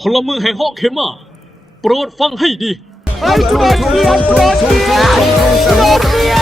พลเมืองแห่งฮอกเคมาโปรดฟังให้ดีเฮ้กูโดนเกลียกูโดนเกลียกูโดนเกลีย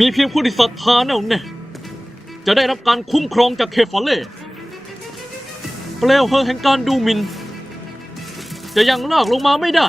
มีเพียงผู้ที่ศรัทธาแน่วแน่จะได้รับการคุ้มครองจากเคฟาเล่เปลวเพลิงแห่งการดูหมิน จะยังลากลงมาไม่ได้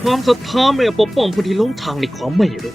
ความศรัทธาไม่อาจปกป้องผู้ที่หลงทางในความไม่รู้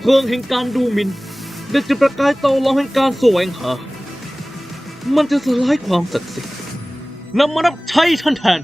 เพลิงแห่งการดูหมิน ได้จุดประกายเตาลองแห่งการแสวงหา มันจะสลายความศักดิ์สิทธิ์นำมารับใช้ท่านแทน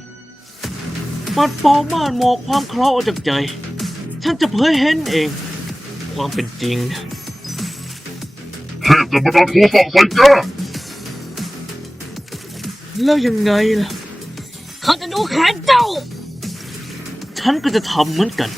ปัดเป่าม่านหมอกความเคราะห์ออกจากใจ ฉันจะเผยเห็นเอง ความเป็นจริง เทพจะบันดาลโทสะใส่แกแล้วยังไงล่ะ เขาจะดูแขนเจ้า ฉันก็จะทำเหมือนกัน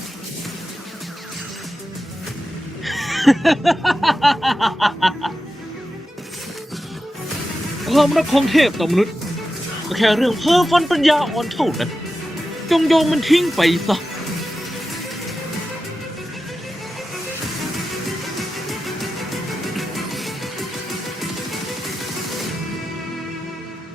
ความรักของเทพต่อมนุษย์ก็แค่เรื่องเพ้อฝันปัญญาอ่อนเท่านั้น จงโยงมันทิ้งไปซะ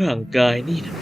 ร่างกายนี่นะ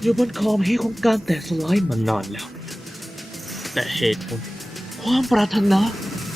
อยู่บนขอบเหของการแตกสลายมานานแล้ว แต่เหตุผล ความปรารถนา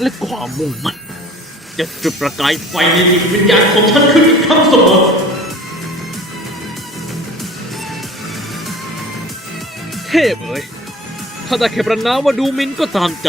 และความมุ่งมั่นจะจุดประกายไฟในจิตวิญญาณของฉันขึ้นอีกครั้งเสมอเทพเอ๋ยถ้าได้แค่ประนามว่าดูมินก็ตามใจ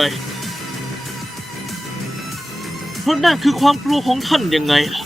เพราะนั่นคือความกลัวของท่านยังไงล่ะ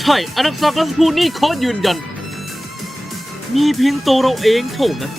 ใช่อนักสักรัสพูนี่ขอยืนยัน มีเพียงตัวเราเองเท่านั้น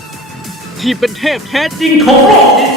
ที่เป็นเทพแท้จริงของโลกนี้